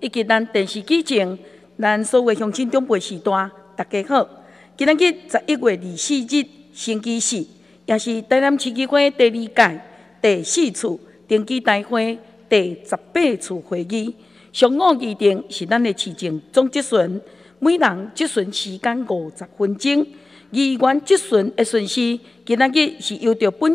以及咱电视机前，咱所有乡亲长辈时段，大家好。今仔日十一月二四日，星期四，也是台南市议会第二届第四次定期大会第十八次会议。上午议定是咱的市政总质询，每人质询时间五十分钟。议员质询的顺序，今仔日是由着本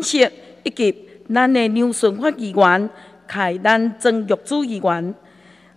席以及咱的梁顺发议员，开咱曾玉珠议员。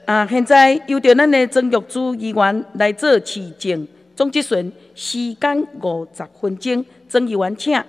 啊，现在由着咱的曾玉珠议员来做市政总质询，时间五十分钟。曾议员，请。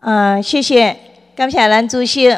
嗯，谢谢，感谢兰主席。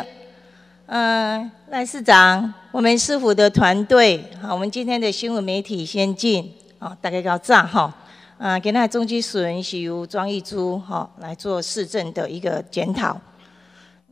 嗯，赖市长，我们市府的团队，好，我们今天的新闻媒体先进，哦，大概要炸哈。啊，今天中基损是由庄义珠哈来做市政的一个检讨。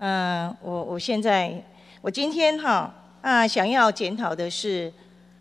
嗯，我我现在我今天哈啊想要检讨的是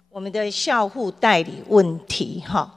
我们的校护代理问题哈。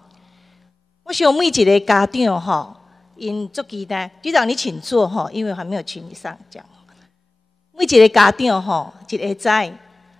我想每一个家长哈，因做期待，局长你请坐哈，因为还没有请你上讲。每一个家长吼，一个在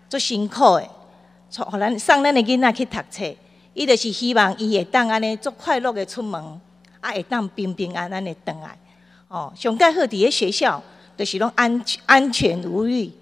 做辛苦的，从咱送咱的囡仔去读册，伊就是希望伊会当安尼做快乐的出门，啊会当平平安安的回来。哦，上盖好伫咧学校。就是拢安安全无虞，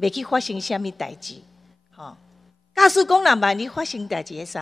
袂去发生虾米代志，吼。假使讲若万一发生代志诶时，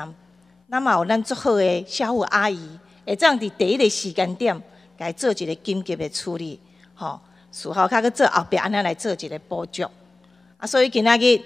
那么有咱足好诶小务阿姨，会这样伫第一个时间点，来做一个紧急诶处理，吼。事后较去做后壁安尼来做一个补救。啊，所以今仔日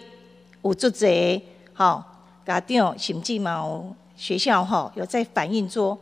有足侪吼家长甚至嘛有学校吼有在反映说，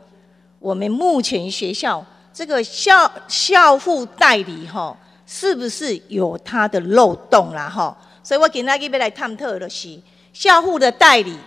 我们目前学校这个校校护代理吼。是不是有它的漏洞啦？哈，所以我今天要来探讨的是校护的代理，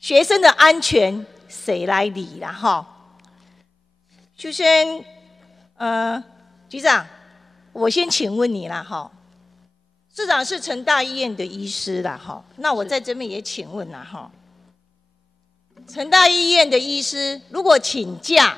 学生的安全谁来理啦？哈，首先，呃，局长，我先请问你啦，哈，市长是成大医院的医师啦，哈，那我在这边也请问啦，哈，成大医院的医师如果请假，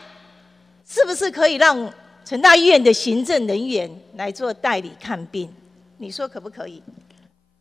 是不是可以让？成大医院的行政人员来做代理看病，你说可不可以？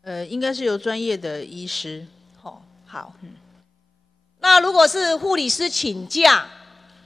呃，应该是由专业的医师。哦，好。嗯那如果是护理师请假，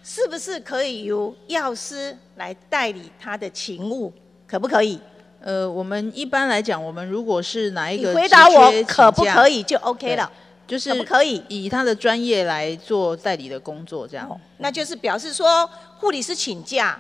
是不是可以由药师来代理他的勤务？可不可以？呃，我们一般来讲，我们如果是哪一个回答我可不可以就 OK 了，就是可不可以以他的专业来做代理的工作，这样。那就是表示说，护理师请假。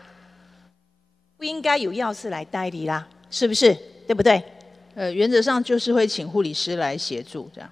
不应该有药师来代理啦，是不是？对不对？呃，原则上就是会请护理师来协助这样。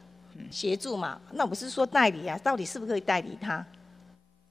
协助嘛，那我不是说代理啊，到底是不是可以代理他？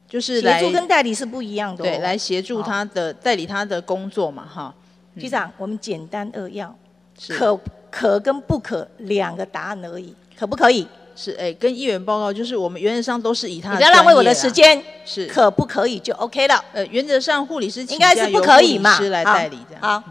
就是协助跟代理是不一样的。对，来协助他的代理他的工作嘛，哈。局长，我们简单扼要，可可跟不可两个答案而已，可不可以？是，哎，跟议员报告，就是我们原则上都是以他。你不要浪费我的时间。是。可不可以就 OK 了？呃，原则上护理师应该是不可以嘛。来代理这样。好。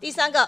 第三个，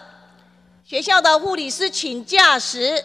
学校的护理师请假时，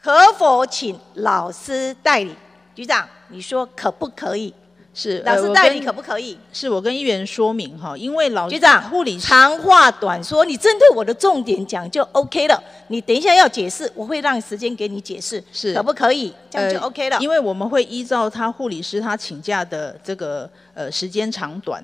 可否请老师代理？局长，你说可不可以？是老师代理可不可以？是我跟议员说明哈，因为老局长护理长话短说，你针对我的重点讲就 OK 了。你等一下要解释，我会让时间给你解释，是可不可以？这样就 OK 了。因为我们会依照他护理师他请假的这个呃时间长短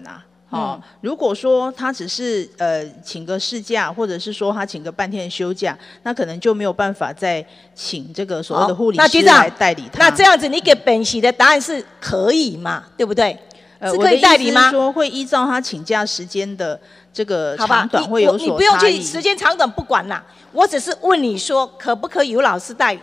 呐。哦，如果说他只是呃请个事假，或者是说他请个半天休假，那可能就没有办法再请这个所谓的护理师来代理他。那这样子，你给本席的答案是可以嘛？对不对？是可以代理吗？说会依照他请假时间的这个长短会有所你不用去时间长短不管啦，我只是问你说可不可以由老师代理？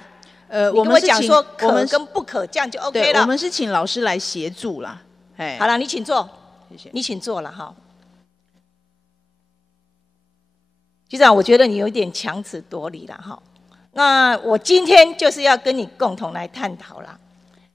呃，我们讲说可跟不可，这样就 OK 了。我们是请老师来协助啦。哎，好了，你请坐。你请坐了哈，局长，我觉得你有点强词夺理了哈。那我今天就是要跟你共同来探讨了。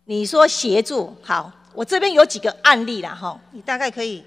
你说协助好，我这边有几个案例了哈，你大概可以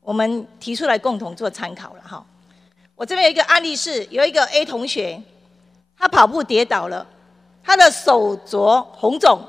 我们提出来共同做参考了哈。我这边有一个案例是，有一个 A 同学，他跑步跌倒了，他的手镯红肿。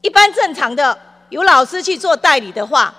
一般正常的，有老师去做代理的话。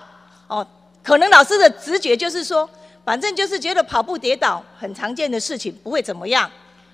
哦，可能老师的直觉就是说，反正就是觉得跑步跌倒很常见的事情，不会怎么样，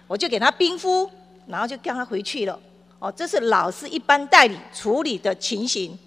我就给他冰敷，然后就叫他回去了。哦，这是老师一般代理处理的情形。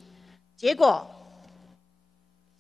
结果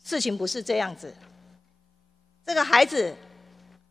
事情不是这样子，这个孩子，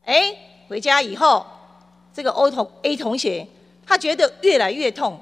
哎，回家以后，这个 O 同 A 同学，他觉得越来越痛，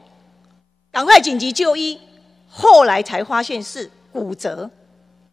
赶快紧急就医，后来才发现是骨折，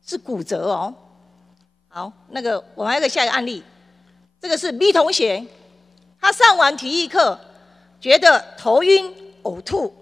是骨折哦。好，那个我们还有个下一个案例，这个是 B 同学，他上完体育课，觉得头晕、呕吐，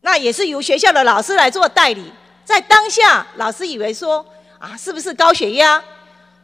那也是由学校的老师来做代理。在当下，老师以为说啊，是不是高血压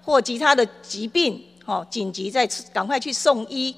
或其他的疾病？哦，紧急再赶快去送医。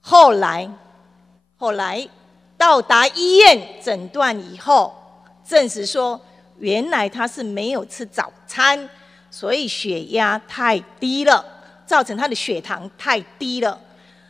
后来，后来到达医院诊断以后，证实说，原来他是没有吃早餐。所以血压太低了，造成他的血糖太低了。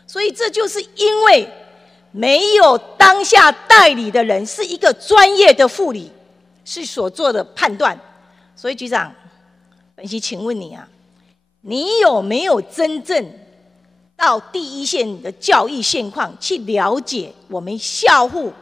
所以这就是因为没有当下代理的人是一个专业的护理，是所做的判断。所以局长，本席请问你啊，你有没有真正到第一线的教育现况去了解我们校护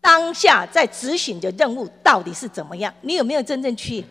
当下在执行的任务到底是怎么样？你有没有真正去？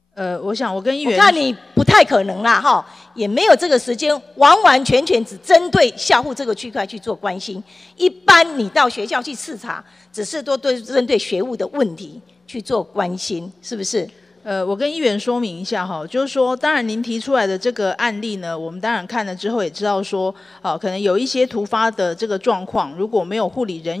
呃，我想我跟议员，我看你不太可能啦，哈，也没有这个时间，完完全全只针对校户这个区块去做关心。一般你到学校去视察，只是都对针对学务的问题去做关心，是不是？呃，我跟议员说明一下哈，就是说，当然您提出来的这个案例呢，我们当然看了之后也知道说，好，可能有一些突发的这个状况，如果没有护理人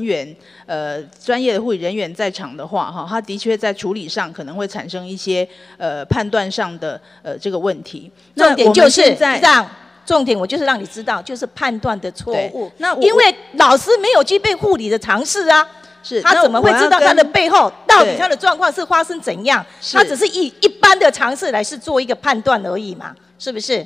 员，呃，专业的护理人员在场的话，哈，他的确在处理上可能会产生一些呃判断上的呃这个问题。重点就是这样，重点我就是让你知道，就是判断的错误。那因为老师没有具备护理的常识啊。是，他怎么会知道他的背后到底他的状况是发生怎样？他只是一一般的尝试来是做一个判断而已嘛，是不是？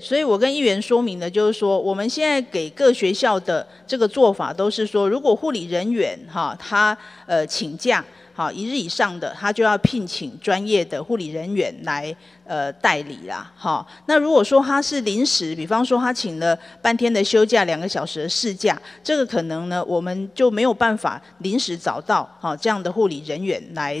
所以我跟议员说明的就是说，我们现在给各学校的这个做法都是说，如果护理人员哈他呃请假。好，一日以上的，他就要聘请专业的护理人员来呃代理啦。好，那如果说他是临时，比方说他请了半天的休假，两个小时的事假，这个可能呢，我们就没有办法临时找到好这样的护理人员来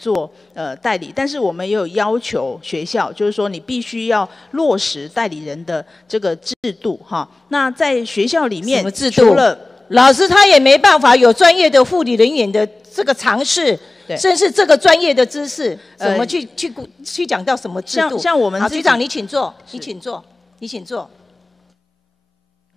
做呃代理。但是我们也有要求学校，就是说你必须要落实代理人的这个制度哈。那在学校里面，除了老师他也没办法有专业的护理人员的这个尝试。甚至这个专业的知识，怎么去去去讲到什么制度？像像我们局长，你请坐，你请坐，你请坐。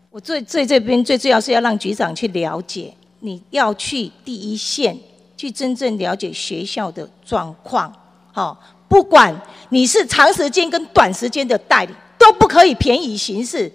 我最最这边最重要是要让局长去了解，你要去第一线，去真正了解学校的状况。好，不管你是长时间跟短时间的代理，都不可以便宜行事，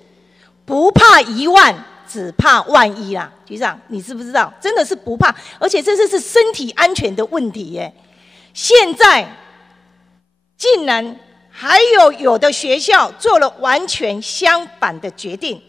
不怕一万。只怕万一啦，局长，你知不知道？真的是不怕，而且这次是身体安全的问题耶。现在竟然还有有的学校做了完全相反的决定。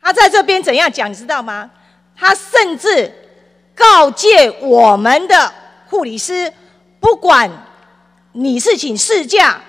他在这边怎样讲，你知道吗？他甚至告诫我们的护理师，不管你是请事假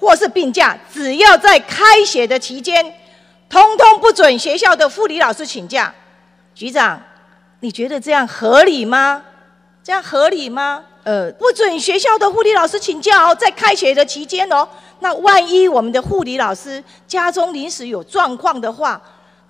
或是病假，只要在开学的期间。通通不准学校的护理老师请假，局长，你觉得这样合理吗？这样合理吗？呃，不准学校的护理老师请假哦，在开学的期间哦，那万一我们的护理老师家中临时有状况的话，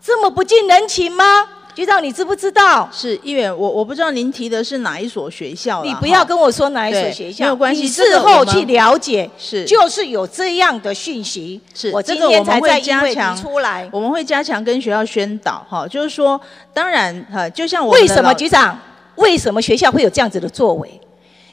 这么不近人情吗？局长，你知不知道？是议员，我我不知道您提的是哪一所学校。你不要跟我说哪一所学校，没有关系。你事后去了解，是就是有这样的讯息。是，我今天才在加强出来。我们会加强跟学校宣导，哈，就是说，当然，哈，就像我为什么局长？为什么学校会有这样子的作为？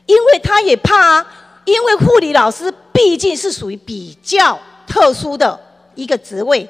因为他也怕啊，因为护理老师毕竟是属于比较特殊的一个职位。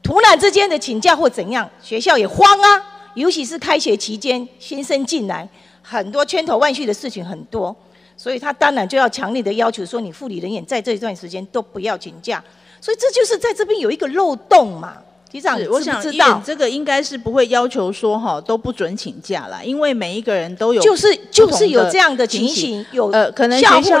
突然之间的请假或怎样，学校也慌啊！尤其是开学期间，新生进来，很多千头万绪的事情很多，所以他当然就要强烈的要求说，你护理人员在这一段时间都不要请假。所以这就是在这边有一个漏洞嘛，局长，我想知道？这个应该是不会要求说哈都不准请假啦，因为每一个人都有就是就是有这样的情形，有呃可能学校务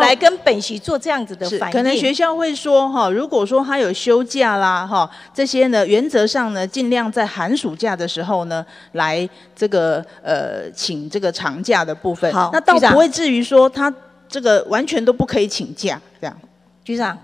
来跟本席做这样子的反应，可能学校会说哈，如果说他有休假啦哈，这些呢原则上呢尽量在寒暑假的时候呢来这个呃请这个长假的部分，好，那倒不会至于说他这个完全都不可以请假这样，局长。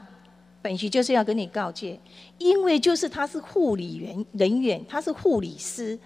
本席就是要跟你告诫，因为就是他是护理员人员，他是护理师，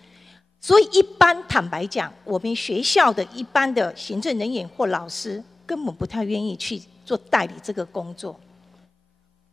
所以一般坦白讲，我们学校的一般的行政人员或老师根本不太愿意去做代理这个工作。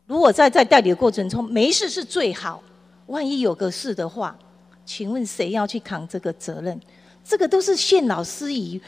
如果在在代理的过程中没事是最好，万一有个事的话，请问谁要去扛这个责任？这个都是陷老师于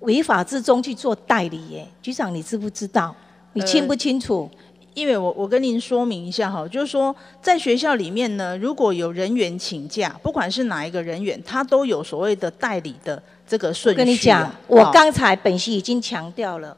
违法之中去做代理耶，局长你知不知道？你清不清楚？因为我我跟您说明一下哈，就是说在学校里面呢，如果有人员请假，不管是哪一个人员，他都有所谓的代理的这个顺序。跟你讲，我刚才本席已经强调了，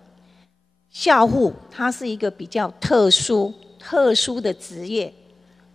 校护它是一个比较特殊、特殊的职业，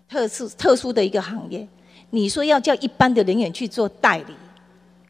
特殊、特殊的一个行业。你说要叫一般的人员去做代理，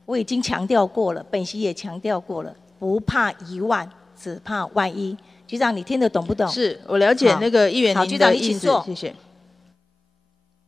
我已经强调过了，本席也强调过了，不怕一万，只怕万一。局长，你听得懂不懂？是我了解那个议员您的意思，谢谢。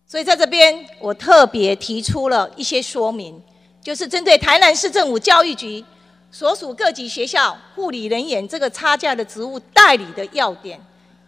所以在这边，我特别提出了一些说明，就是针对台南市政府教育局所属各级学校护理人员这个差价的职务代理的要点。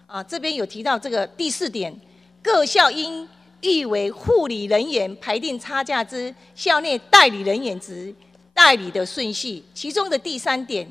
啊，这边有提到这个第四点，各校应预为护理人员排定差价之校内代理人员职代理的顺序。其中的第三点，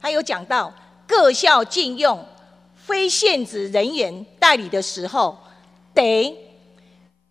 他有讲到。各校禁用非现职人员代理的时候，得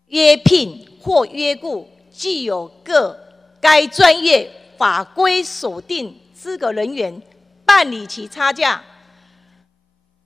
约聘或约雇具有各该专业法规锁定资格人员办理其差价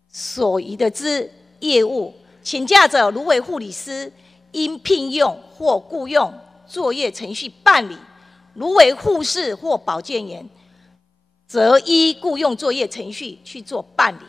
所宜的之业务。请假者如为护理师，应聘用或雇用作业程序办理；如为护士或保健员。择一雇用作业程序去做办理。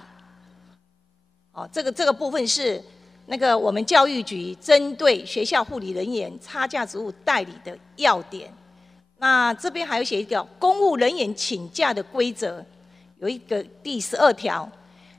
哦，这个这个部分是那个我们教育局针对学校护理人员差价职务代理的要点。那这边还有写一个公务人员请假的规则，有一个第十二条，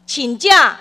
请假、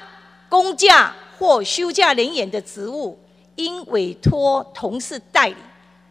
公假或休假人员的职务，应委托同事代理，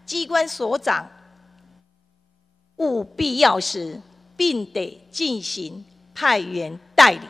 机关所长务必要时。并得进行派员代理。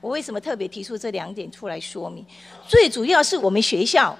我为什么特别提出这两点出来说明？最主要是我们学校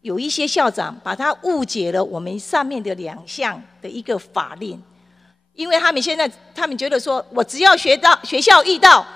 有一些校长把他误解了我们上面的两项的一个法令，因为他们现在他们觉得说我只要学到学校遇到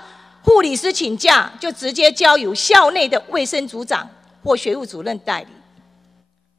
护理师请假，就直接交由校内的卫生组长或学务主任代理。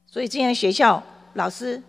所以今天学校老师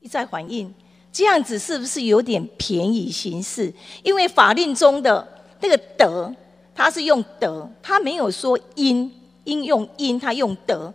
一再反映。这样子是不是有点便宜行事？因为法令中的那个“德”，它是用“德”，它没有说“因”，因用“因”，它用“德”，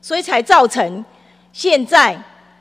所以才造成现在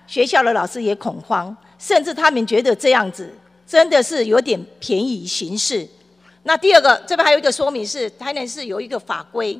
学校的老师也恐慌，甚至他们觉得这样子真的是有点便宜行事。那第二个，这边还有一个说明是，台南市有一个法规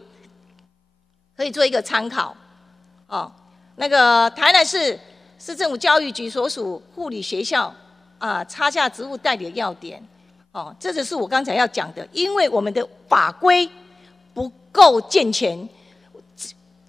可以做一个参考。哦，那个台南市。市政府教育局所属护理学校啊，差价职务代理要点，哦，这就是我刚才要讲的，因为我们的法规不够健全，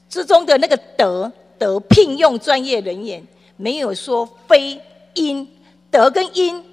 之中的那个德德聘用专业人员，没有说非因德跟因，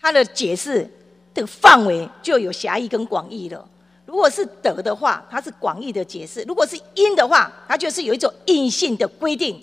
它的解释的范围就有狭义跟广义了。如果是德的话，它是广义的解释；如果是因的话，它就是有一种硬性的规定。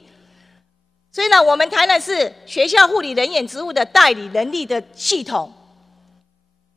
所以呢，我们台南是学校护理人员职务的代理能力的系统，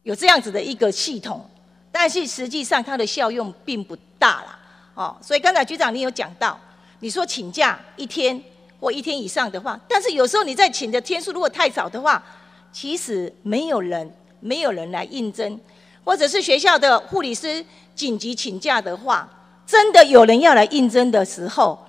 有这样子的一个系统，但是实际上它的效用并不大啦。哦，所以刚才局长你有讲到，你说请假一天或一天以上的话，但是有时候你在请的天数如果太少的话，其实没有人没有人来应征，或者是学校的护理师紧急请假的话，真的有人要来应征的时候。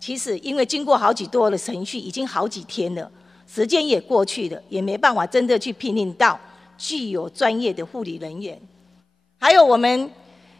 其实，因为经过好几多的程序，已经好几天了，时间也过去了，也没办法真的去聘请到具有专业的护理人员。还有我们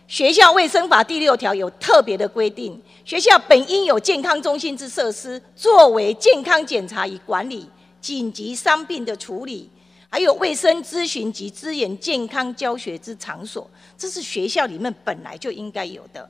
学校卫生法第六条有特别的规定，学校本应有健康中心之设施，作为健康检查与管理、紧急伤病的处理，还有卫生咨询及支援健康教学之场所，这是学校里面本来就应该有的。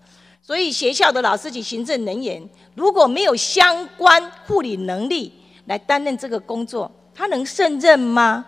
所以学校的老师及行政人员如果没有相关护理能力来担任这个工作，他能胜任吗？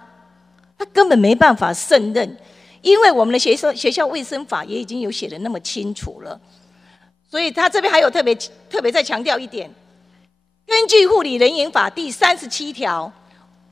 他根本没办法胜任。因为我们的学生学校卫生法也已经有写的那么清楚了，所以他这边还有特别特别再强调一点：根据护理人员法第三十七条，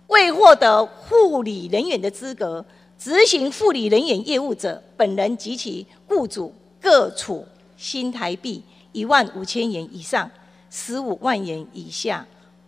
未获得护理人员的资格，执行护理人员业务者，本人及其雇主各处新台币一万五千元以上十五万元以下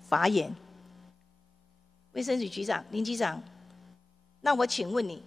罚锾。卫生局局长林局长，那我请问你。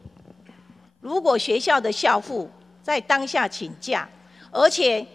如果学校的校父在当下请假，而且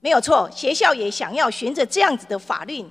没有错，学校也想要循着这样子的法律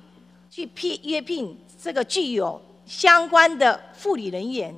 去聘约聘这个具有相关的护理人员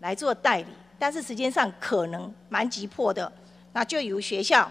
来做代理，但是时间上可能蛮急迫的，那就由学校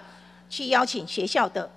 去邀请学校的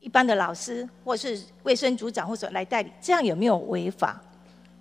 一般的老师，或是卫生组长或者来代理，这样有没有违法？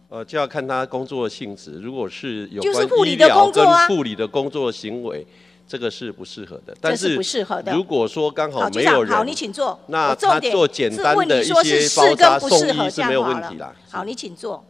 呃，就要看他工作的性质。如果是有关医疗跟护理的工作行为，这个是不适合的。但是不适合的。如果说刚好没有人，好，你请坐。那他做简单的一些包扎送医是没有问题啦。好，你请坐。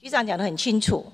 局长讲的很清楚，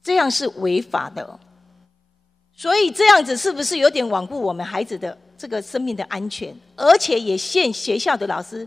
这样是违法的。所以这样子是不是有点罔顾我们孩子的这个生命的安全，而且也限学校的老师？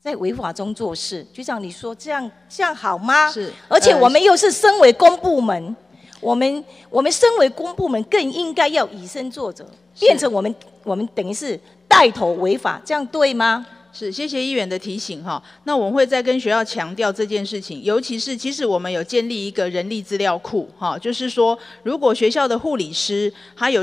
在违法中做事，局长，你说这样这样好吗？是，而且我们又是身为公部门，我们我们身为公部门更应该要以身作则，变成我们我们等于是带头违法，这样对吗？是，谢谢议员的提醒哈。那我们会再跟学校强调这件事情，尤其是其实我们有建立一个人力资料库哈，就是说如果学校的护理师他有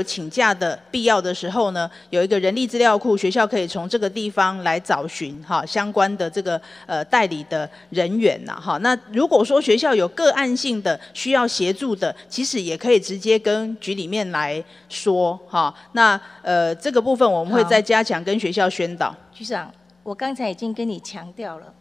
请假的必要的时候呢，有一个人力资料库，学校可以从这个地方来找寻哈相关的这个呃代理的人员呐哈。那如果说学校有个案性的需要协助的，其实也可以直接跟局里面来说哈。那呃这个部分我们会再加强跟学校宣导。局长。我刚才已经跟你强调了，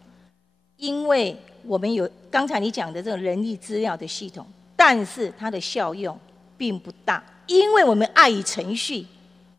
因为我们有刚才你讲的这种人力资料的系统，但是它的效用并不大，因为我们碍于程序，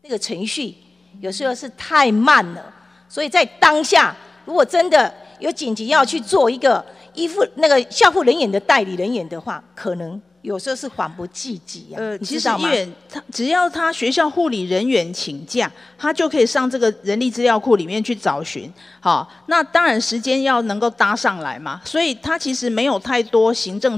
那个程序有时候是太慢了，所以在当下，如果真的有紧急要去做一个依附那个校护人员的代理人员的话，可能。有时候是缓不济急啊，呃，其实医院他只要他学校护理人员请假，他就可以上这个人力资料库里面去找寻。好，那当然时间要能够搭上来嘛，所以他其实没有太多行政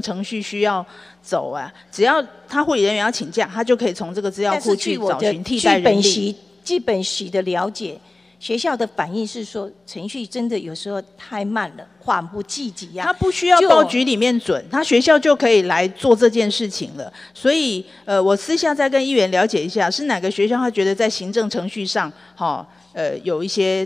程序需要走啊。只要他护理人员要请假，他就可以从这个资料库去找寻替代人力。基本习的了解。学校的反应是说，程序真的有时候太慢了，缓不济急呀。他不需要到局里面准，他学校就可以来做这件事情了。所以，呃，我私下再跟议员了解一下，是哪个学校他觉得在行政程序上，哈，呃，有一些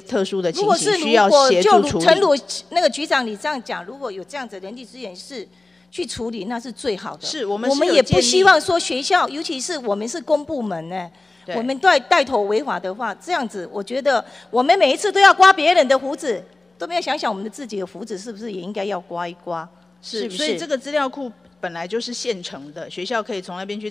特殊的情形需要协助处理。陈鲁那个局长，你这样讲，如果有这样子人力资源是去处理，那是最好的。是我们我们也不希望说学校，尤其是我们是公部门呢。我们带带头违法的话，这样子，我觉得我们每一次都要刮别人的胡子，都没有想想我们的自己的胡子是不是也应该要刮一刮？是，所以这个资料库本来就是现成的，学校可以从那边去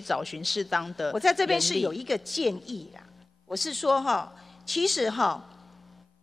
找寻适当的。我在这边是有一个建议啦，我是说哈，其实哈，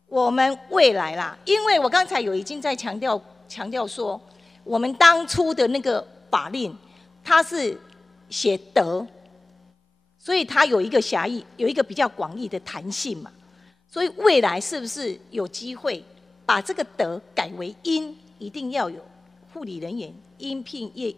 我们未来啦，因为我刚才有已经在强调强调说，我们当初的那个法令，它是写德。所以它有一个狭义，有一个比较广义的弹性嘛。所以未来是不是有机会把这个德改为应？一定要有护理人员应聘业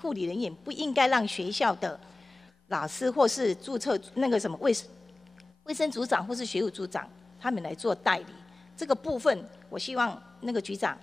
护理人员，不应该让学校的老师或是注册那个什么卫生卫生组长或是学务组长他们来做代理。这个部分，我希望那个局长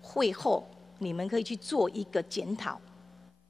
会后你们可以去做一个检讨，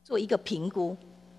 做一个评估。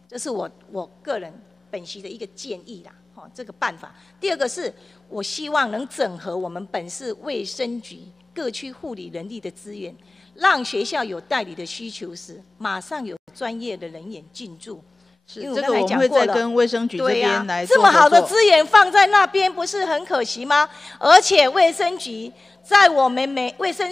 这是我我个人。本席的一个建议啦，哦，这个办法。第二个是我希望能整合我们本市卫生局各区护理人力的资源，让学校有代理的需求时，马上有专业的人员进驻。是这个我们会再跟卫生局这边来做这么好的资源放在那边，不是很可惜吗？而且卫生局在我们每卫生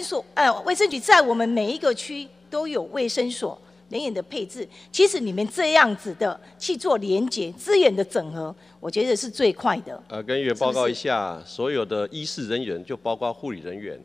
所，呃，卫生局在我们每一个区都有卫生所人员的配置。其实你们这样子的去做连接资源的整合，我觉得是最快的。呃，跟议员报告一下，所有的医事人员，就包括护理人员，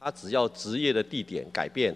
他只要职业的地点改变，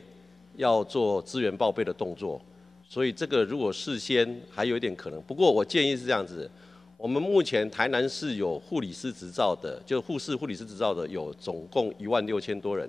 要做资源报备的动作。所以这个如果事先还有一点可能，不过我建议是这样子，我们目前台南市有护理师执照的，就护士、护理师执照的有总共一万六千多人，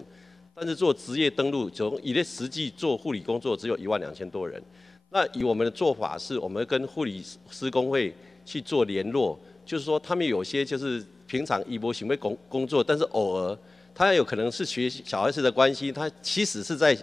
但是做职业登录，从以类实际做护理工作只有一万两千多人。那以我们的做法是，我们跟护理师工会去做联络，就是说他们有些就是平常一波行为工工作，但是偶尔他有可能是学小孩子的关系，他其实是在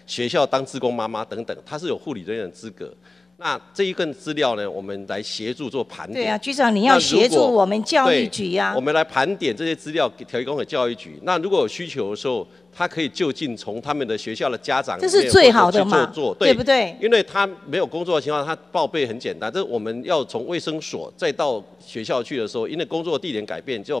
学校当职工妈妈等等，他是有护理人员的资格。那这一份资料呢，我们来协助做盘点。对啊，局长你要协助我们教育局啊我。们来盘点这些资料，给提供给教育局。那如果有需求的时候，他可以就近从他们的学校的家长这是最好的嘛对不对因为他没有工作的情况，他报备很简单。这我们要从卫生所再到学校去的时候，因为工作地点改变，就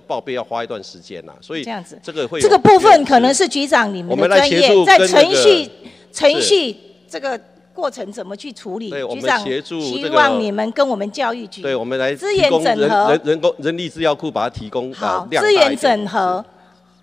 报备要花一段时间呐。所以这样子这个会这个部分可能是局长你们的专业，在程序程序这个过程怎么去处理？对我局长们协助希这个望你们跟我们教育局对，我们来资源整合人人工人力资料库，把它提供好资源整合，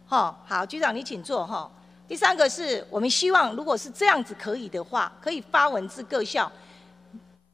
哈好，局长你请坐哈。第三个是我们希望，如果是这样子可以的话，可以发文至各校，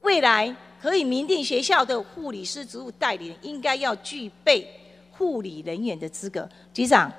未来可以明定学校的护理师职务代理人应该要具备护理人员的资格。局长，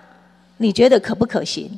你觉得可不可行？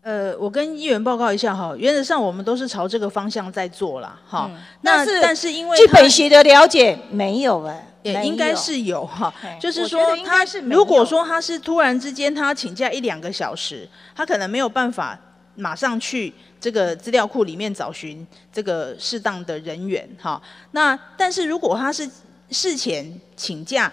呃，我跟议员报告一下哈，原则上我们都是朝这个方向在做啦，哈、嗯那但是但是因为据本席的了解，没有哎、没也应该是有哈嘿，就是说他是如果说他是突然之间他请假一两个小时，他可能没有办法马上去这个资料库里面找寻这个适当的人员哈。那但是如果他是事前请假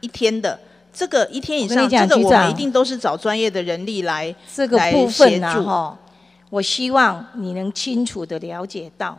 一天的，这个一天以上，这个我们一定都是找专业的人力来这个来部分协助。我希望你能清楚的了解到，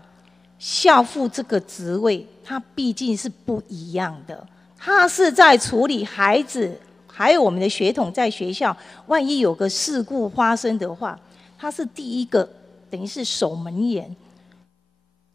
校副这个职位，它毕竟是不一样的，它是在处理孩子，还有我们的血统在学校，万一有个事故发生的话，它是第一个，等于是守门员。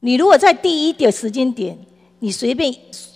你如果在第一点时间点，你随便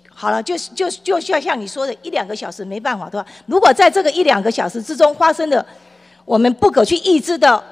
好了，就是就就像像你说的，一两个小时没办法的话，如果在这个一两个小时之中发生了我们不可去抑制的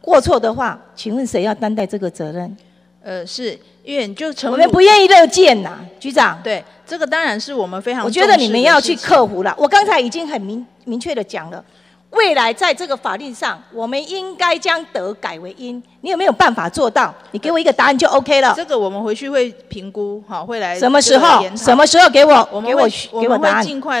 过错的话，请问谁要担待这个责任？呃是因为就成我们不愿意乐见呐，局长。对这个当然是我们非常我觉得你们要去克服。服了。我刚才已经很明明确的讲了，未来在这个法令上，我们应该将德改为因。你有没有办法做到？你给我一个答案就 OK 了。这个我们回去会评估，好，会来什么时候？什么时候给我？给我我们会我们会给我答案。尽快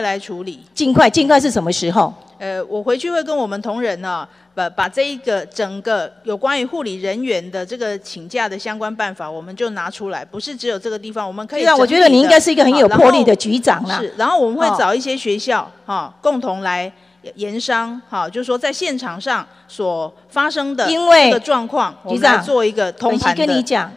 来处理。尽快，尽快是什么时候？呃，我回去会跟我们同仁呢，把把这一个整个有关于护理人员的这个请假的相关办法，我们就拿出来，不是只有这个地方，我们可以对啊，我觉得你应该是一个很有魄力的局长啦。是，然后我们会哦找一些学校哈、共同来研商哈，就是说在现场上所发生的因为这个状况，我长做一个通本席盘的。跟你讲，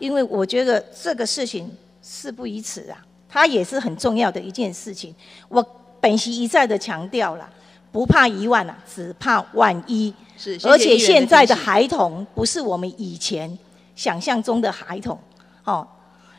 因为我觉得这个事情事不宜迟啊，它也是很重要的一件事情。我本席一再的强调了，不怕一万啊，只怕万一。是，而且现在的孩童不是我们以前想象中的孩童，哦，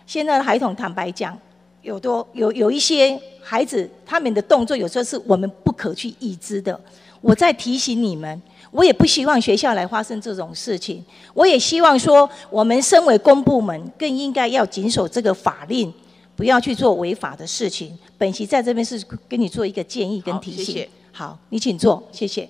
现在的孩童坦白讲，有多有有一些孩子他们的动作有时候是我们不可去预知的。我在提醒你们，我也不希望学校来发生这种事情。我也希望说，我们身为公部门，更应该要谨守这个法令，不要去做违法的事情。本席在这边是跟你做一个建议跟提醒。好，你请坐，谢谢。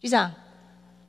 局长，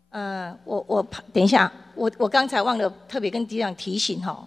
呃，我我等一下，我我刚才忘了特别跟局长提醒哈，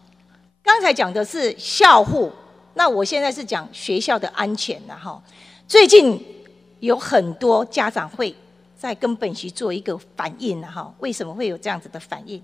刚才讲的是校护，那我现在是讲学校的安全了哈。最近有很多家长会在跟本席做一个反应了哈，为什么会有这样子的反应？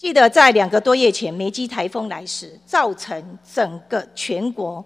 记得在两个多月前，梅基台风来时，造成整个全国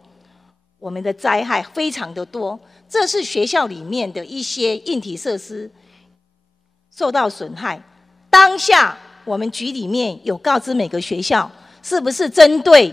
我们的灾害非常的多，这是学校里面的一些硬体设施受到损害。当下我们局里面有告知每个学校，是不是针对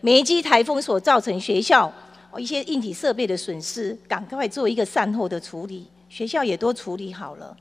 梅基台风所造成学校一些硬体设备的损失，赶快做一个善后的处理？学校也都处理好了，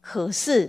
可是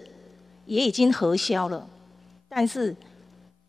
也已经核销了，但是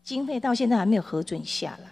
经费到现在还没有核准下来。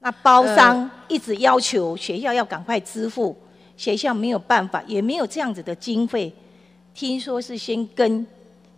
那包商一直要求学校要赶快支付，学校没有办法，也没有这样子的经费。听说是先跟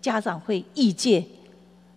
家长会意见，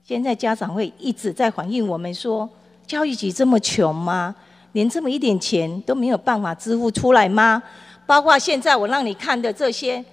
现在家长会一直在反映我们说，教育局这么穷吗？连这么一点钱都没有办法支付出来吗？包括现在我让你看的这些，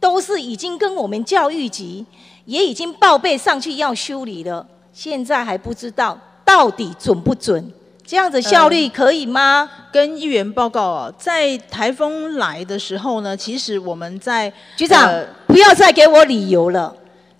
都是已经跟我们教育局也已经报备上去要修理了，现在还不知道到底准不准。这样子效率可以吗？跟议员报告啊，在台风来的时候呢，其实我们在局长不要再给我理由了。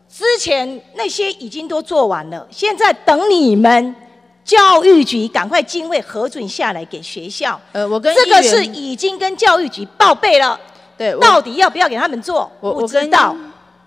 之前那些已经都做完了，现在等你们教育局赶快经费核准下来给学校。呃，我跟这个是已经跟教育局报备了。对，到底要不要给他们做？我不知道。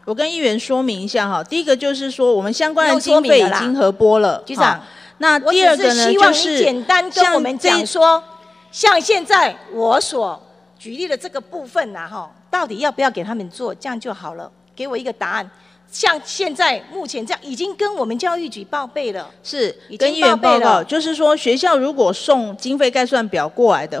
我跟议员说明一下哈，第一个就是说，我们相关的经费已经核拨了，局长。那第二个呢，就是简单跟我们讲说，像现在我所举例的这个部分呐，哈，到底要不要给他们做，这样就好了，给我一个答案。像现在目前这样，已经跟我们教育局报备了，是跟议员报告，就是说学校如果送经费概算表过来的，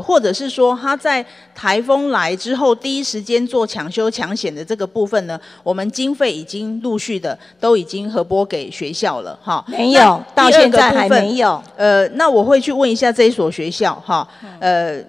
或者是说他在台风来之后第一时间做抢修抢险的这个部分呢，我们经费已经陆续的都已经核拨给学校了，哈，没有，到现在还没有。呃，那我会去问一下这一所学校，哈，呃，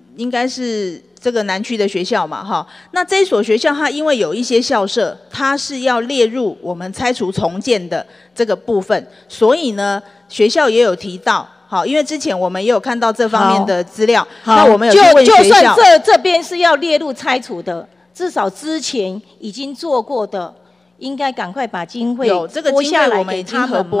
应该是。这个南区的学校嘛，哈，那这一所学校它因为有一些校舍，它是要列入我们拆除重建的这个部分，所以呢，学校也有提到，好，因为之前我们也有看到这方面的资料，那我们有去问学校，就算这这边是要列入拆除的，至少之前已经做过的，应该赶快把经费有这个经费我们已经核拨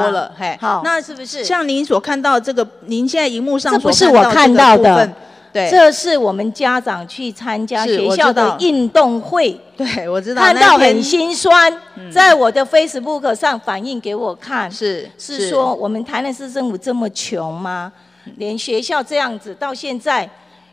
了，嘿，好，那是不是？像您所看到这个，您现在荧幕上这不是我看到的。对，这是我们家长去参加学校的运动会，对我知道，看到很心酸，在我的 Facebook 上反映给我看，是是。说我们台南市政府这么穷吗？连学校这样子到现在。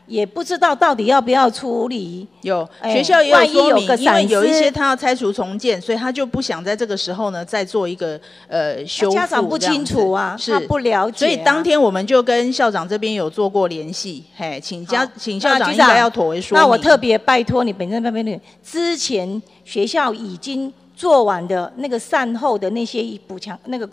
也不知道到底要不要处理。有学校也有说明，因为有一些他要拆除重建，所以他就不想在这个时候呢再做一个呃修复。家长不清楚啊，他不了解。所以当天我们就跟校长这边有做过联系，嘿，请家请校长应该要妥为说那我特别拜托你本身那边的，之前学校已经。做完的那个善后的那些补强、那个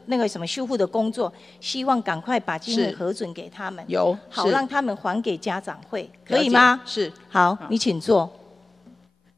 那个什么修复的工作，希望赶快把经费核准给他们，有好让他们还给家长会，可以吗？是，好，你请坐。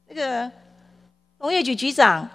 那个农业局局长，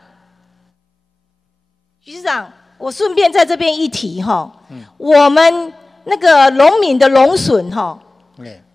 局长，我顺便在这边一提哈，我们那个农民的农损哈，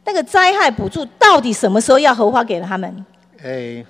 那个灾害补助到底什么时候要核发给他们？哎。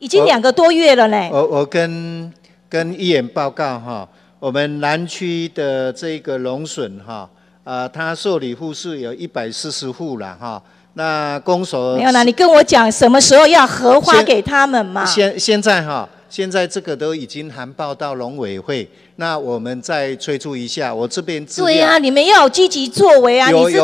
已经两个多月了呢。我我跟跟议员报告哈，我们南区的这个农损哈，啊，他受理户数有一百四十户了哈。那公所没有啦，你跟我讲什么时候要核发给他们嘛？现现在哈，现在这个都已经函报到农委会，那我们再催促一下，我这边对啊，你们要积极作为啊，你知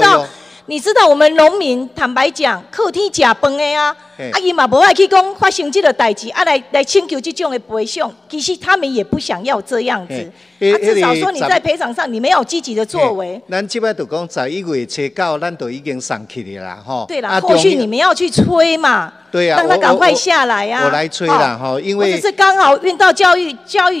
道。你知道我们农民坦白讲，靠天吃饭的啊，啊伊嘛无爱去讲发生这个代志，啊来来请求这种的赔偿，其实他们也不想要这样子。啊，至少说你在赔偿上，你没有积极的作为。咱这边就讲十一月初九，咱都已经上去的啦，吼。对啦，后续你们要去催嘛，对啊让他赶快下来呀。我来催啦，哈，因为是刚好运到教育教育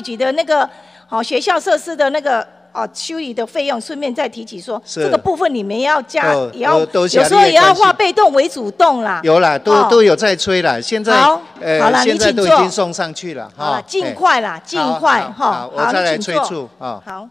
局的那个好学校设施的那个。哦，修理的费用，顺便再提起说，这个部分你们要加，也要有时候也要化被动为主动啦。有啦，都都有在催啦。现在呃，好了，现在都已经送上去了。好了，尽快啦，尽快哈。好，我再来催促啊。好。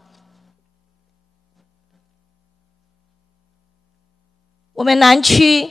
我们南区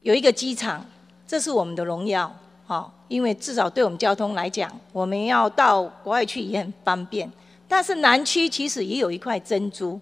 有一个机场，这是我们的荣耀，好，因为至少对我们交通来讲，我们要到国外去也很方便。但是南区其实也有一块珍珠，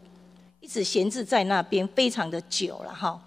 一直闲置在那边非常的久了哈。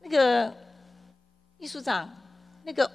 那个秘书长，那个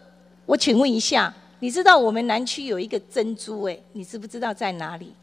我请问一下，你知道我们南区有一个珍珠哎，你知不知道在哪里？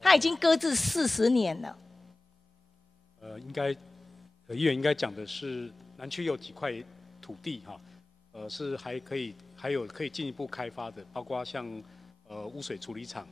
它已经搁置四十年了。呃，应该，呃，议员应该讲的是南区有几块土地哈，呃，是还可以，还有可以进一步开发的，包括像呃污水处理厂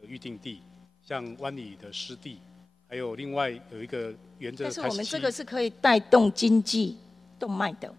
的预定地，像湾里的湿地，还有另外有一个原则。但是我们这个是可以带动经济动脉的，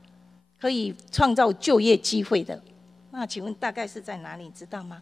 可以创造就业机会的。那请问大概是在哪里？知道吗？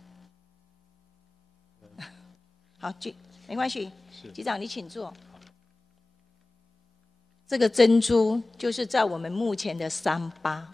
好，局没关系，局长你请坐。这个珍珠就是在我们目前的三八，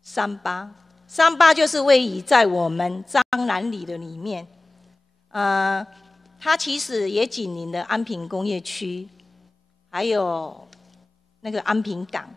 三八，三八就是位于在我们彰南里的里面，呃，它其实也紧邻的安平工业区，还有那个安平港。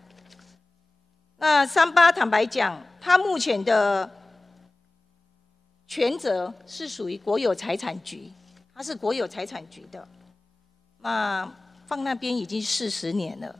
那三八坦白讲，它目前的。权责是属于国有财产局，它是国有财产局的，那放那边已经四十年了，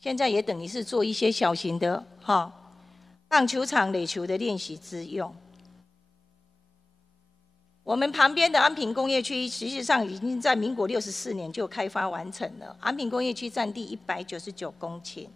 现在也等于是做一些小型的哈棒球场垒球的练习之用。我们旁边的安平工业区，实际上已经在民国六十四年就开发完成了。安平工业区占地一百九十九公顷，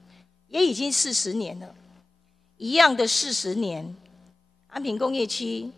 也已经四十年了，一样的四十年，安平工业区。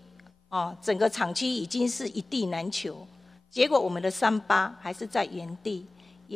哦，整个厂区已经是一地难求，结果我们的三八还是在原地，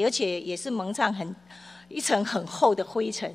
而且也是蒙上很一层很厚的灰尘。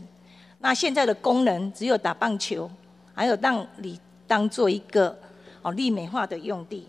那现在的功能只有打棒球，还有让你当做一个哦立美化的用地。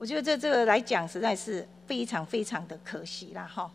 我觉得这这个来讲实在是非常非常的可惜啦哈。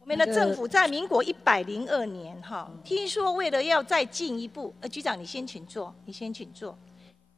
我们的政府在民国一百零二年哈，听说为了要再进一步，呃局长你先请坐，你先请坐。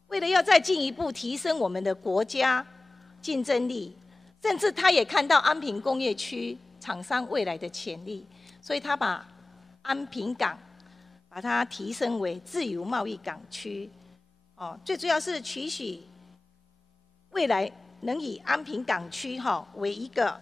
为了要再进一步提升我们的国家竞争力，甚至他也看到安平工业区厂商未来的潜力，所以他把安平港把它提升为自由贸易港区。哦，最主要是取许未来能以安平港区哈为一个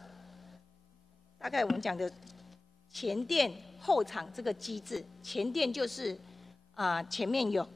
大概我们讲的前店后厂这个机制。前店就是啊前面有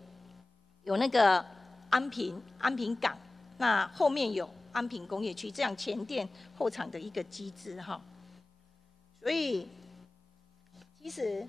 有那个。安平安平港，那后面有安平工业区，这样前店后厂的一个机制哈。所以，其实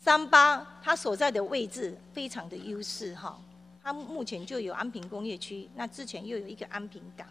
三八它所在的位置非常的优势哈。它目前就有安平工业区，那之前又有一个安平港，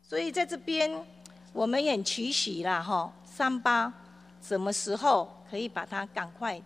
所以在这边我们也取喜啦哈。三八什么时候可以把它赶快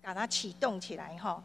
把它启动起来哈？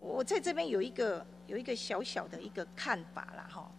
我在这边有一个。有一个小小的一个看法了哈，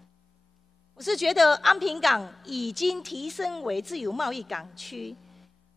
我是觉得安平港已经提升为自由贸易港区，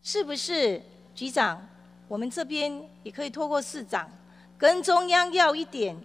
是不是局长？我们这边也可以透过市长跟中央要一点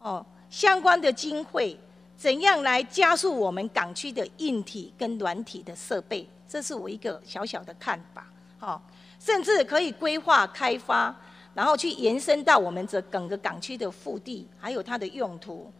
哦相关的经费，怎样来加速我们港区的硬体跟软体的设备？这是我一个小小的看法，哦，甚至可以规划开发。然后去延伸到我们这整个港区的腹地，还有它的用途，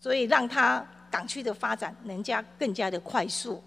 所以让它港区的发展能加更加的快速，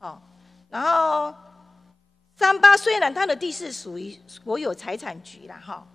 哦。然后三八虽然它的地是属于国有财产局啦，哈，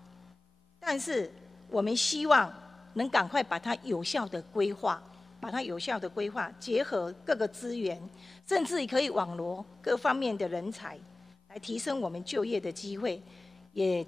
但是我们希望能赶快把它有效的规划，把它有效的规划，结合各个资源，甚至可以网罗各方面的人才，来提升我们就业的机会，也。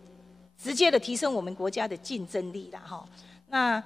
直接的提升我们国家的竞争力了哈。那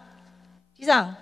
局长，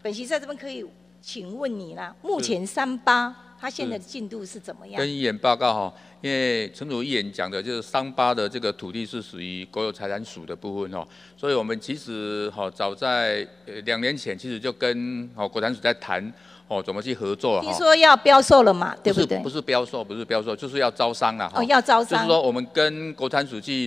本席在这边可以请问你啦，目前三八它现在的进度是怎么样？跟议员报告哈，因为陈主议员讲的就是三八的这个土地是属于国有财产署的部分哦，所以我们其实哈早在呃两年前其实就跟哦国产署在谈。哦，怎么去合作？听说要标售了嘛，对不对？不是标售，不是标售，就是要招商了。哦，要招商。就是说，我们跟国产署去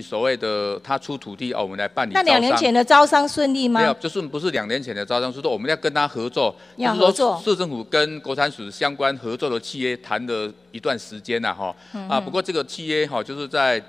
所谓的他出土地，哦，我们来办理。那两年前的招商顺利吗？没有，就是不是两年前的招商，是说我们要跟他合作。要合作。市政府跟国产署相关合作的契约谈了一段时间了哈。啊，不过这个契约哈，就是在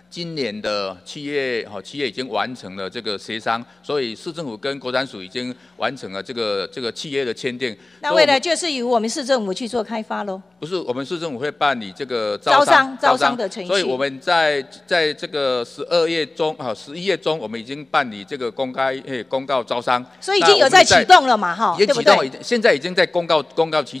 今年的七月，哈，七月已经完成了这个协商，所以市政府跟国产署已经完成了这个这个契约的签订。那未来就是由我们市政府去做开发喽？不是，我们市政府会办理这个招商招商的程序。所以我们在在这个十二月中，哈，十一月中，我们已经办理这个公开诶公告招商。所以已经有在启动了嘛，哈，对不对？现在已经在公告公告期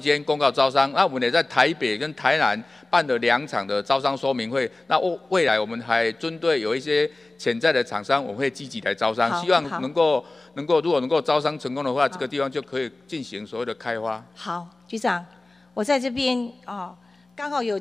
间公告招商。那我们也在台北跟台南。办了两场的招商说明会，那未未来我们还针对有一些潜在的厂商，我们会积极来招商，希望能够能够如果能够招商成功的话，这个地方就可以进行所谓的开发。好，局长，我在这边啊，刚好有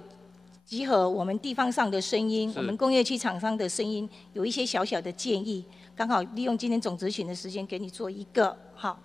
集合我们地方上的声音，我们工业区厂商的声音，有一些小小的建议，刚好利用今天总执行的时间给你做一个好，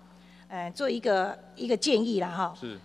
呃，做一个一个建议了哈。是。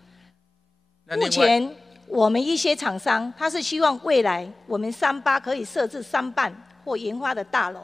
目前。我们一些厂商，他是希望未来我们三八可以设置商办或研发的大楼，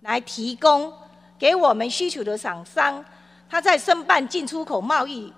来提供给我们需求的厂商，他在申办进出口贸易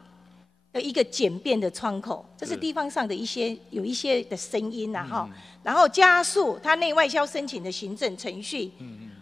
的一个简便的窗口。这是地方上的一些有一些的声音呐哈。然后加速他内外销申请的行政程序，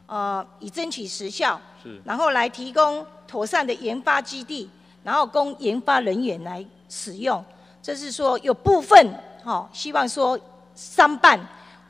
呃，以争取时效。然后来提供妥善的研发基地，然后供研发人员来使用。就是说，有部分哈，希望说商办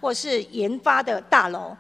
或是研发的大楼，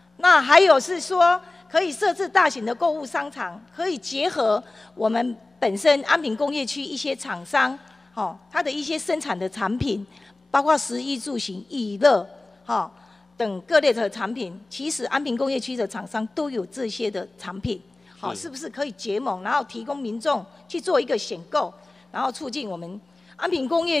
那还有是说可以设置大型的购物商场，可以结合我们本身安平工业区一些厂商，哈，它的一些生产的产品，包括食衣住行、娱乐，哈等各类的产品，其实安平工业区的厂商都有这些的产品，好，是不是可以结盟，然后提供民众去做一个选购，然后促进我们。安平工业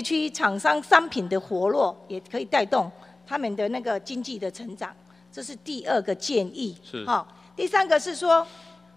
区厂商商品的活络，也可以带动他们的那个经济的成长，这是第二个建议。是。好，第三个是说，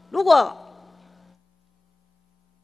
如果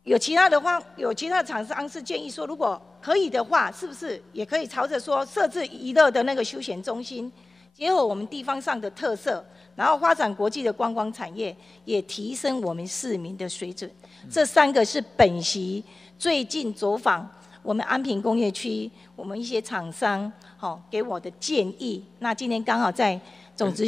有其他的话，有其他的厂商是建议说，如果可以的话，是不是也可以朝着说设置娱乐的那个休闲中心，结合我们地方上的特色，然后发展国际的观光产业，也提升我们市民的水准。这三个是本席最近走访。我们安平工业区，我们一些厂商，好给我的建议。那今天刚好在总执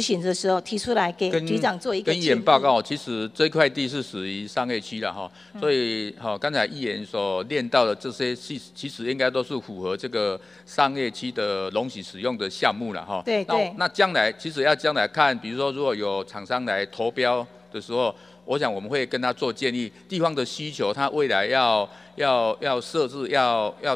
行的时候提出来给局长做一个。跟议员报告，其实这块地是属于商业区了哈，所以好刚才议员所念到的这些，其其实应该都是符合这个商业区的容许使用的项目了哈。对对。那将来其实要将来看，比如说如果有厂商来投标的时候。我想我们会跟他做建议，地方的需求，他未来要要要设置要要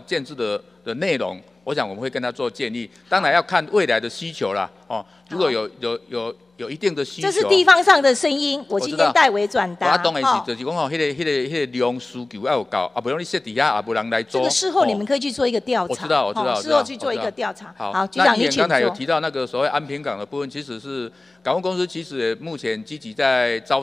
建制的的内容，我想我们会跟他做建议。当然要看未来的需求啦，哦，如果有有有。有一定的需求，这是地方上的声音，我今天代为转达。我当然是就是讲哦，迄个迄个迄个量需求要有够，啊，不用你设底下，啊，不人来做。这个事后你们可以去做一个调查。我知道，我知道，事后去做一个调查。好，局长你刚才有提到那个所谓安平港的部分，其实是港务公司其实目前积极在招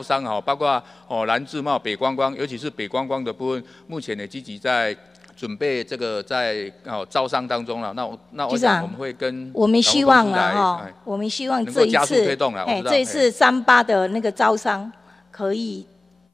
商哈，包括哦南自贸、北观光，尤其是北观光的部分，目前也积极在。准备这个在哦招商当中了，那我那我想我们会跟我们希望啊哈，我们希望这一次哎这一次三八的那个招商可以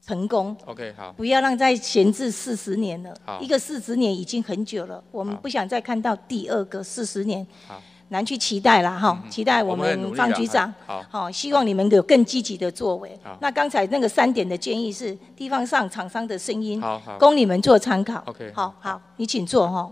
成功。OK 好，不要让再闲置四十年了，一个四十年已经很久了，我们不想再看到第二个四十年。好。难去期待了哈，期待我们方局长，好，希望你们有更积极的作为。那刚才那个三点的建议是地方上厂商的声音，供你们做参考。OK，好好，你请坐哈。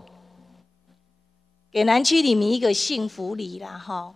给南区里面一个幸福礼啦哈。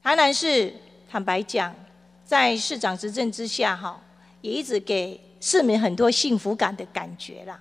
台南市坦白讲，在市长执政之下哈，也一直给市民很多幸福感的感觉啦。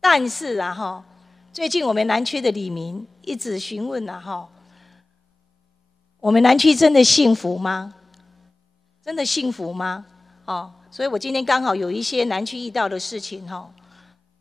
但是啊哈，最近我们南区的李民一直询问啊哈。我们南区真的幸福吗？真的幸福吗？哦，所以我今天刚好有一些南区遇到的事情哈，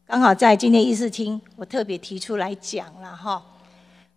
刚好在今天议事厅，我特别提出来讲了哈。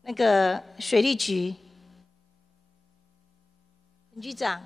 那个水利局陈局长，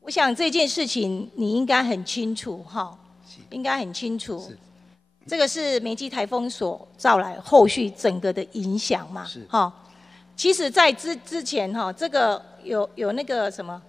我想这件事情你应该很清楚哈，应该很清楚。这个是梅基台风所造来后续整个的影响嘛？哈。其实，在之之前哈，这个有有那个什么，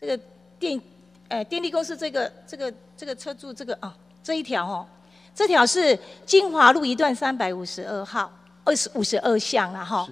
这个电，呃，电力公司这个这个这个车柱这个啊，这一条哦，这条是金华路一段三百五十二号二十五十二巷啊哈。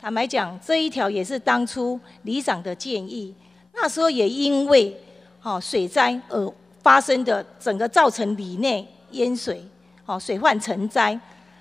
坦白讲，这一条也是当初里长的建议。那时候也因为哦水灾而发生的整个造成里内淹水，哦水患成灾。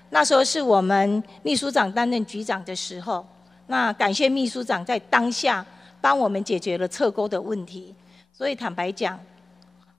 那时候是我们秘书长担任局长的时候，那感谢秘书长在当下帮我们解决了侧沟的问题。所以坦白讲，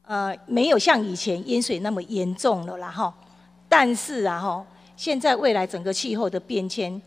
呃，没有像以前淹水那么严重了啦哈。但是啊哈，现在未来整个气候的变迁，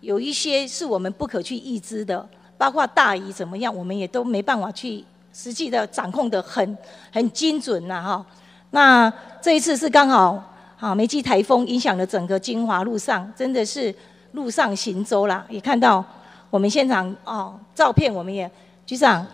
有一些是我们不可去预知的，包括大雨怎么样，我们也都没办法去实际的掌控的很很精准呐哈。那这一次是刚好。啊，梅季台风影响了整个金华路上，真的是路上行舟啦。也看到我们现场哦，照片我们也局长，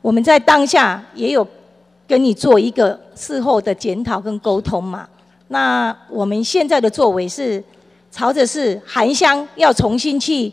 我们在当下也有跟你做一个事后的检讨跟沟通嘛。那我们现在的作为是朝着是韩乡要重新去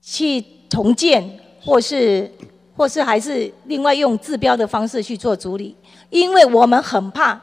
去重建，或是或是还是另外用治标的方式去做处理，因为我们很怕。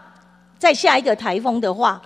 在下一个台风的话，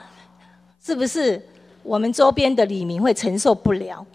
是不是我们周边的里民会承受不了？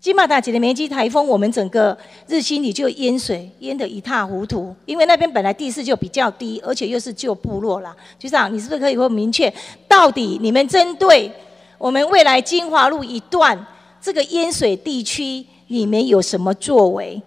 金马大姐的梅基台风，我们整个日新里就淹水，淹得一塌糊涂。因为那边本来地势就比较低，而且又是旧部落啦。局长，你是不是可以给我明确，到底你们针对我们未来金华路一段这个淹水地区，你们有什么作为？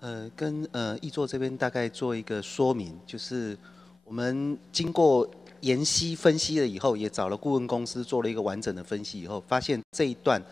呃，跟呃易作这边大概做一个说明，就是我们经过。研析分析了以后，也找了顾问公司做了一个完整的分析以后，发现这一段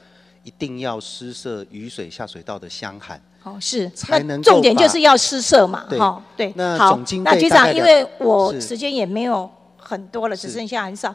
一定要施设雨水下水道的箱涵。哦，是，才能重点就是要施设嘛，哈，对。那好，那局长，因为我时间也没有很多了，只剩下很少，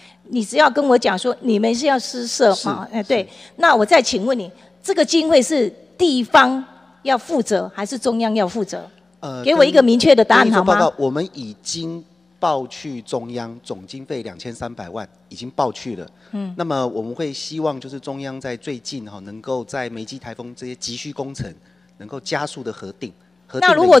你只要跟我讲说你们是要施设嘛，哎，对。那我再请问你，这个经费是地方要负责还是中央要负责？呃，给我一个明确的答案好吗？我们已经。报去中央总经费两千三百万，已经报去了。嗯，那么我们会希望就是中央在最近哈，能够在梅基台风这些急需工程，能够加速的核定。那如果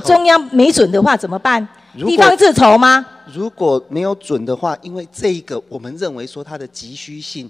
中央没准的话怎么办？地方自筹吗？如果没有准的话，因为这一个我们认为说它的急需性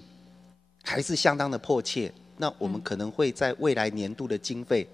还是相当的迫切，那我们可能会在未来年度的经费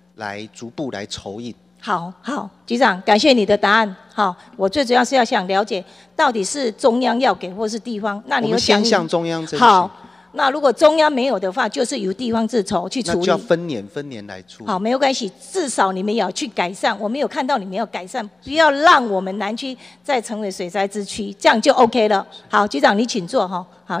来逐步来筹印。好好，局长，感谢你的答案。好，我最主要是要想了解，到底是中央要给，或是地方？那你有想向中央争取。好，那如果中央没有的话，就是由地方自筹去处理。那就要分年分年来出。好，没有关系，至少你们也要去改善。我们有看到你们要改善，不要让我们南区再成为水灾之区，这样就 OK 了。好，局长你请坐哈。好，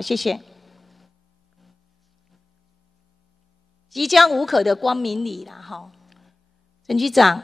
谢谢。即将无可的光明里了哈，陈局长。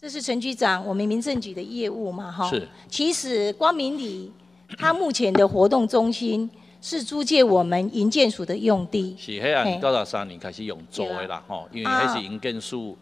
这是陈局长，我们民政局的业务嘛，哈。是。其实光明里，它目前的活动中心是租借我们营建署的用地。是，迄啊，九十三年开始用租的啦，吼，因为迄是营建署，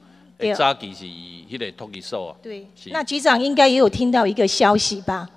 早期是迄个托儿所啊。对。那局长应该也有听到一个消息吧？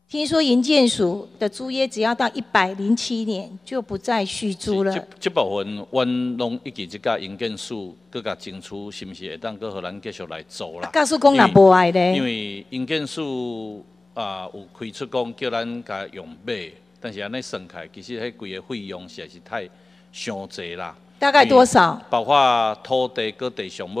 听说银建署的租约只要到一百零七年就不再续租了。这部分，阮拢一直即甲银建署搁甲争取，是毋是会当搁互咱继续来做啦？告诉讲也无爱咧。因为银建署啊有开出讲叫咱甲用买，但是安尼算起来，其实迄规个费用实在是太伤济啦。大概多少？包括土地、各地项目，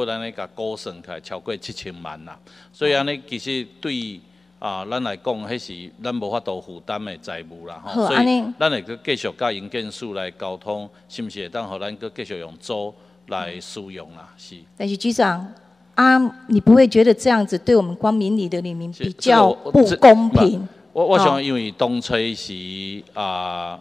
安尼甲估算起来超过七千万啦。所以安尼其实对。啊，咱来讲，迄是咱无法度负担的债务啦，吼，所以咱会去继续甲营建署来沟通，是毋是会当互咱去继续用租来使用啦？是。但是局长，啊，你不会觉得这样子对我们光明里的里民比较不公平？我我想，因为当初是啊，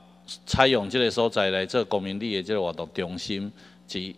采用即个所在来做光明里的即个活动中心，是迄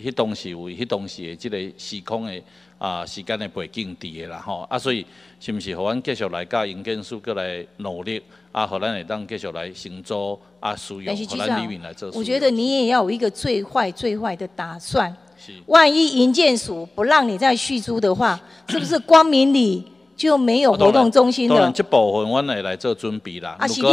迄当时为迄当时的即个时空的。啊，时间的背景伫的啦吼，啊，所以是毋是互阮继续来甲营建署过来努力，啊，互咱会当继续来行租啊，使用，互咱里面来做。我觉得你也要有一个最坏最坏的打算。是。万一营建署不让你再续租的话，是不是光明里？就没有活动中心了。当然，这部分我会来做准备啦。啊，是你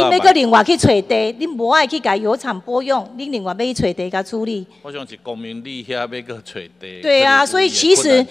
要个另外去找地，你无爱去改油厂拨用，你另外要去找地甲处理。我想是公民里遐要去找地。对啊，所以其实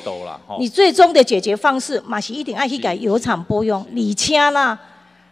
你最终的解决方式，嘛是一定爱去改油厂拨用。你请啦，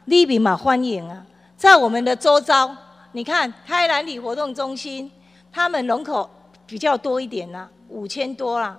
你比嘛欢迎啊，在我们的周遭，你看开兰里活动中心，他们人口比较多一点啦，五千多啦。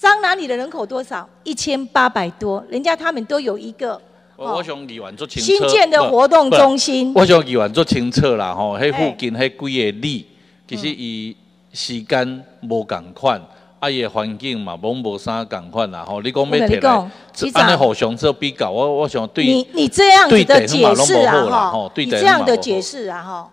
张南里的人口多少？一千八百多，人家他们都有一个我我想议员做清楚。新建的活动中心。我想议员做清楚啦吼，迄附近迄几个里，其实伊时间无共款。啊，伊个环境嘛，拢无啥共款啦吼。你讲要摕来，安尼互相做比较，我我想对你你这样子的解释啊吼，你这样的解释啊吼，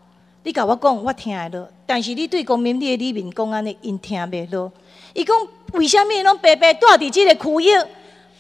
你甲我讲，我听会落。但是你对公民你的里面讲安尼，因听袂落。伊讲为虾米拢白白住伫即个区域，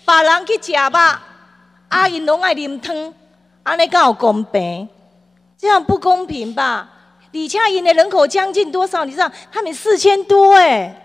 别人去食肉，啊因拢爱啉汤，安尼敢有公平？这样不公平吧？李恰因的人口将近多少？你知道？他们四千多哎。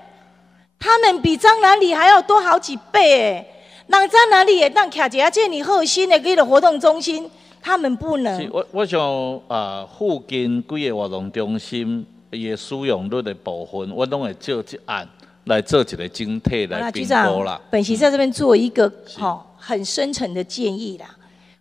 他们比张南里还要多好几倍哎！人张南里也当卡杰建你核心的给的活动中心，他们不能。我我想啊，附近几个活动中心伊的使用率的部分，我拢会照一案来做一个整体来评估啦。本席在这边做一个好很深层的建议啦。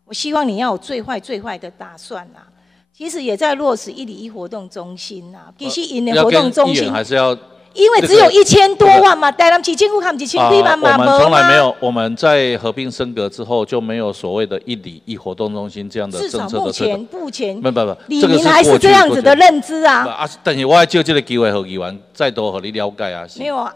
我希望你要有最坏最坏的打算啦。其实也在落实一里一活动中心呐，必须引的活动中心还是要。因为只有一千多万嘛，台南市政府他们一千几万嘛，我们从来没有，我们在合并升格之后就没有所谓的一里一活动中心这样的政策的目前目前，不不不，李明还是这样子的认知啊。啊，但是我要借这个机会和议员再多和你了解啊。没有啊，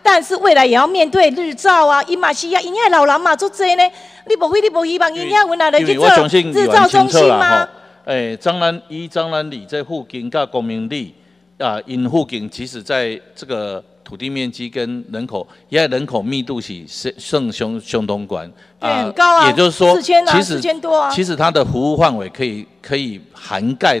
但是未来也要面对日照啊，伊嘛西啊，因遐老人嘛做这呢，你不会你不希望因遐原来来去做日照中心吗？诶，张兰一、张兰里在附近甲公明里啊，因附近其实在这个。土地面积跟人口，因为人口密度是是胜相相同关，啊，很高啊，也就是说，其实四千多啊，其实它的服务范围可以可以涵盖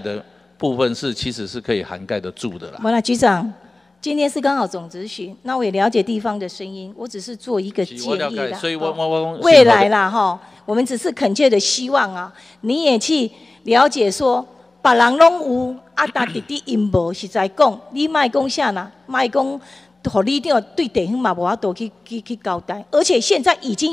的部分是，其实是可以涵盖得住的啦。完了，局长，今天是刚好总咨询，那我也了解地方的声音，我只是做一个建议啦。所以我我我未来啦哈，我们只是恳切的希望啊，你也去了解说，别人拢有，啊，但弟弟因无是在讲，你卖讲啥呐？卖讲。互，你一定要对地方嘛，无法度去去去交代。而且现在已经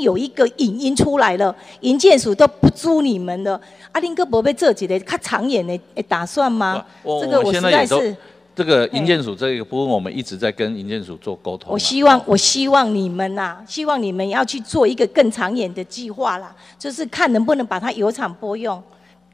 有一个影音出来了，银建署都不租你们了。阿林哥伯被这几个较长远的打算吗？这个我实在是这个银建署这个部分，我们一直在跟银建署做沟通。我希望，我希望你们呐，希望你们要去做一个更长远的计划啦，就是看能不能把它有场播用，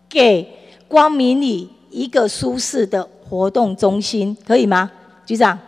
给光明里一个舒适的活动中心，可以吗，局长？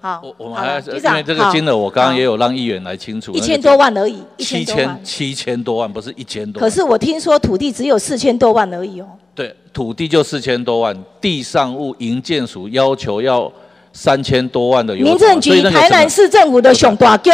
好，我我们还是因为这个金额，我刚刚也有让议员来清楚，一千多万而已，七千七千多万，不是一千多。可是我听说土地只有四千多万而已哦。对，土地就四千多万，地上物营建署要求要三千多万的。民政局台南市政府的熊大局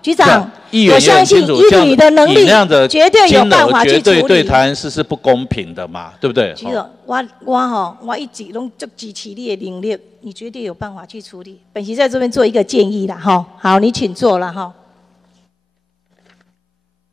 局长。我相信以你的能力，绝对有办法去处理。对对台湾市是不公平的嘛，对不对？局长，我我吼，我一直拢就支持你的能力，你绝对有办法去处理。本席在这边做一个建议啦，哈，好，你请坐了哈。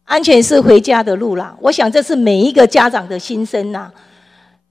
安全是回家的路啦，我想这是每一个家长的心声呐。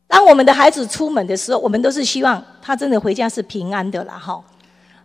当我们的孩子出门的时候，我们都是希望他真的回家是平安的啦，哈。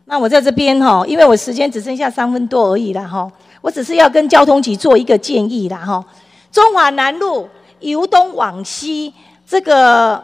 那我在这边哈，因为我时间只剩下三分多而已了哈。我只是要跟交通局做一个建议啦，哈，中华南路由东往西这个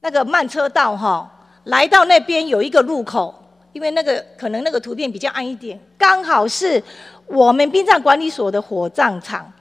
那个慢车道哈，来到那边有一个路口，因为那个可能那个图片比较暗一点，刚好是我们殡葬管理所的火葬场。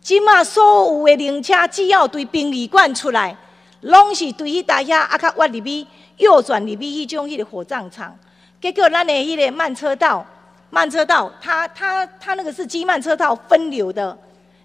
今嘛所有的灵车只要对殡仪馆出来，拢是对迄大遐啊较弯入边右转入去迄种迄个火葬场，结果咱的迄个慢车道。慢车道，它它它那个是机慢车道分流的，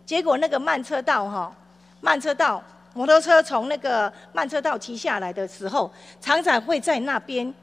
结果那个慢车道哈，慢车道摩托车从那个慢车道骑下来的时候，常常会在那边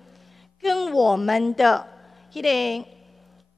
跟我们的一个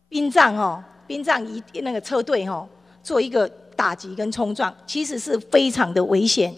殡葬哦，殡葬一那个车队哈，做一个打击跟冲撞，其实是非常的危险。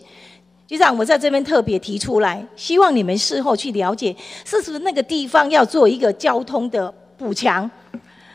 局长，我在这边特别提出来，希望你们事后去了解，是不是那个地方要做一个交通的补强。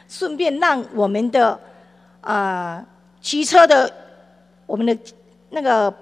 顺便让我们的啊骑车的我们的那个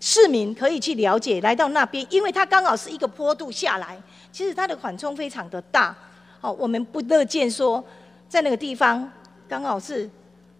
市民可以去了解，来到那边，因为它刚好是一个坡度下来，其实它的缓冲非常的大。哦，我们不乐见说在那个地方刚好是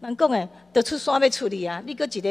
能讲诶，得出山要处理啊。你搁一个，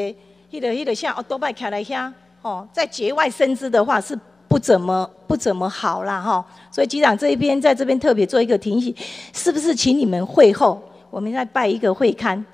迄个迄个像奥多拜开来遐，哦，在节外生枝的话是。不怎么不怎么好啦哈。所以局长这一边在这边特别做一个提醒，是不是请你们会后我们再办一个会刊？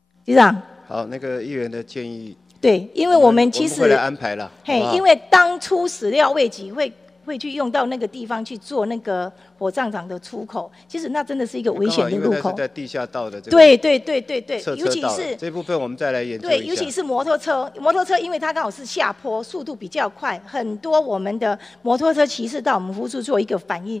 局长。好，那个议员的建议。对，因为我们其实会来安排了。嘿，因为当初始料未及会。会去用到那个地方去做那个火葬场的出口，其实那真的是一个危险的路口。在地下道的这个。对对对对对，尤其是这部分我们再来研究对，尤其是摩托车，摩托车因为它刚好是下坡，速度比较快，很多我们的摩托车骑士到我们服务处做一个反应。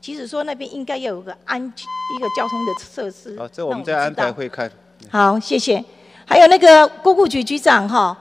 其实说那边应该要有个安全一个交通的设施。好，这我们再安排会看。好，谢谢。还有那个公务局局长哈，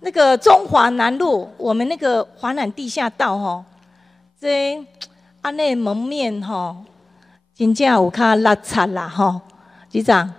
那个中华南路，我们那个华南地下道哈。这安内门面吼，真正有较邋遢啦吼，局长，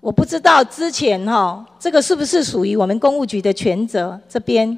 我不知道之前吼，这个是不是属于我们公务局的权责？这边，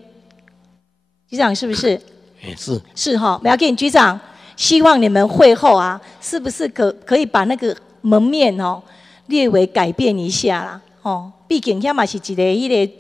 局长是不是？也是。是哈，我要给局长，希望你们会后啊，是不是可可以把那个门面哦略微改变一下啦？哦，毕竟遐嘛是一个一个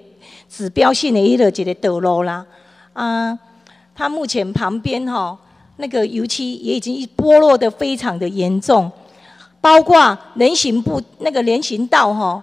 指标性的一个一个道路啦，啊。它目前旁边哈那个油漆也已经剥落的非常的严重，包括人行步那个人行道哈，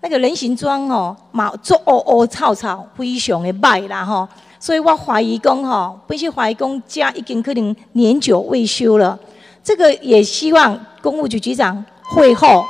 那个人行桩哦，嘛做乌乌草草，非常的败啦哈。所以我怀疑讲哈，必须怀疑讲家已经可能年久未修了。这个也希望公务局局长会后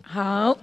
好，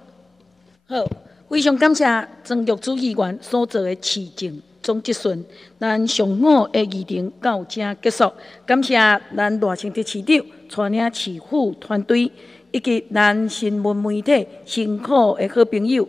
好。非常感谢曾玉主议员所做的市政总结顺，咱上午的议程到这结束。感谢咱大清的市长、带领市府团队以及咱新闻媒体辛苦的好朋友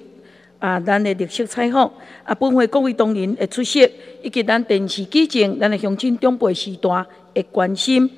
啊，咱的绿色采访啊，本会各位同仁的出席，以及咱电视记者、咱的乡亲长辈时代的关心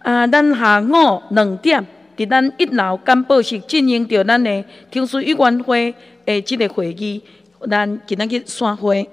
啊，咱下午两点伫咱一楼干报室进行着咱的听书委员会。诶，即个会议，咱今仔日散会。